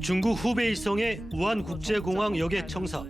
중국 후베이성의 우한국제공항 역의 청사.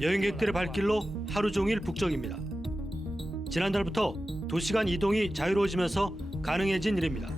여행객들의 발길로 하루 종일 북적입니다. 지난달부터 도시간 이동이 자유로워지면서 가능해진 일입니다.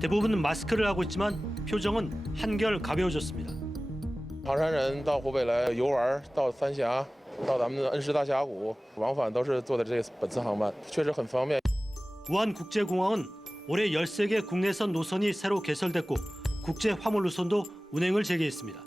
대부분은 마스크를 하고 있지만 표정은 한결 가벼워졌습니다. 唐山人到湖北来游玩，到三峡，到咱们的恩施大峡谷，往返都是坐的这个本次航班，确实很方便。 우한국제공항은 올해 13개 국내선 노선이 새로 개설됐고 국제 화물 노선도 운행을 재개했습니다.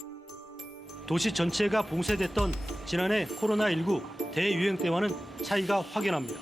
도시 전체가 봉쇄됐던 지난해 코로나19 대유행 때와는 차이가 확연합니다.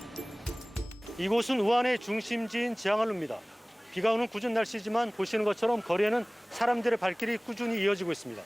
이곳은 우한의 중심지인 지항을루입니다. 비가 오는 궂은 날씨지만 보시는 것처럼 거리에는 사람들의 발길이 꾸준히 이어지고 있습니다.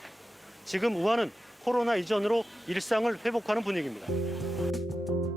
지금 우한은 코로나 이전으로 일상을 회복하는 분위기입니다.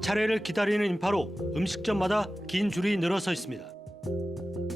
차례를 기다리는 인파로 음식점마다 긴 줄이 늘어서 있습니다.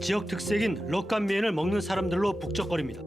지역 특색인 럭간미엔을 먹는 사람들로 북적거립니다.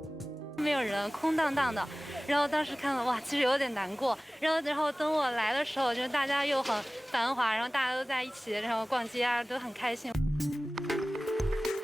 没有人，空荡荡的。然后当时看了，哇，其实有点难过。然后，然后等我来的时候，就是大家又很繁华，然后大家都在一起，然后逛街啊，都很开心。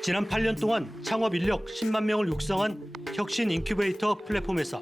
지난 8년 동안 창업 인력 10만 명을 육성한 혁신 인큐베이터 플랫폼 회사.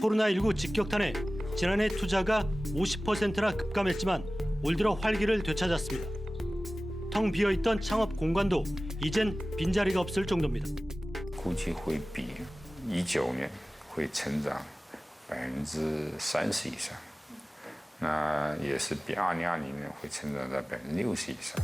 코로나19 직격탄에 지난해 투자가 50%나 급감했지만 올 들어 활기를 되찾았습니다. 텅 비어있던 창업 공간도 이젠 빈자리가 없을 정도입니다. 估计会比一九年会成长百分之三十以上，那也是比二零二零年会成长在百分之六十以上。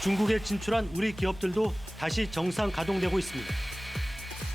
중국에 진출한 우리 기업들도 다시 정상 가동되고 있습니다.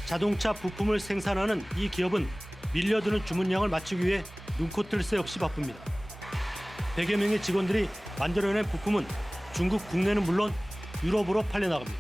자동차 부품을 생산하는 이 기업은 밀려드는 주문량을 맞추기 위해 눈코 뜰 새 없이 바쁩니다. 100여 명의 직원들이 만들어낸 부품은 중국 국내는 물론 유럽으로 팔려나갑니다.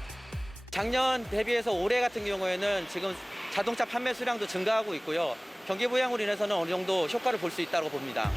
작년 대비해서 올해 같은 경우에는 지금 자동차 판매 수량도 증가하고 있고요. 경기 부양으로 인해서는 어느 정도 효과를 볼 수 있다고 봅니다.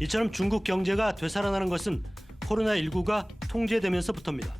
이처럼 중국 경제가 되살아나는 것은 코로나19가 통제되면서부터입니다.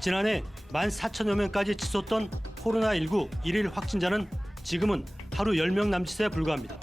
지난해 14,000여 명까지 치솟던 코로나19 일일 확진자는 지금은 하루 10명 남짓에 불과합니다.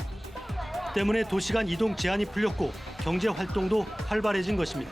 때문에 도시간 이동 제한이 풀렸고 경제 활동도 활발해진 것입니다.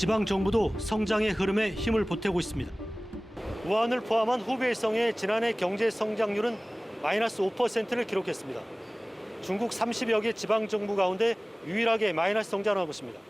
지방 정부도 성장의 흐름에 힘을 보태고 있습니다. 우한을 포함한 후베이성의 지난해 경제 성장률은 마이너스 5%를 기록했습니다. 중국 30여 개 지방 정부 가운데 유일하게 마이너스 성장을 하고 있습니다.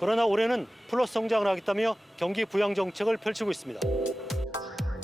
그러나 올해는 플러스 성장을 하겠다며 경기 부양 정책을 펼치고 있습니다.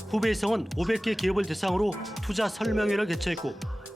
후베이성은 500개 기업을 대상으로 투자 설명회를 개최했고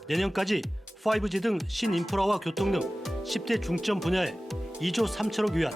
내년까지 5G 등 신인프라와 교통 등 10대 중점 분야에 2조 3천억 위안,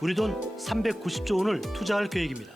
우리 돈 390조 원을 투자할 계획입니다.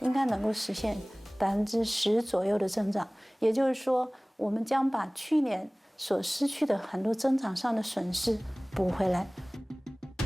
应该能够实现百分之十左右的增长。也就是说，我们将把去年所失去的很多增长上的损失补回来。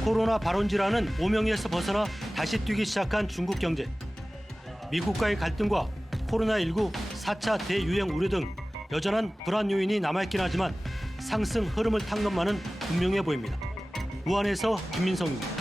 코로나 발원지라는 오명에서 벗어나 다시 뛰기 시작한 중국 경제. 미국과의 갈등과 코로나19 4차 대유행 우려 등 여전한 불안 요인이 남아있긴 하지만 상승 흐름을 탄 것만은 분명해 보입니다. 우한에서 김민성입니다.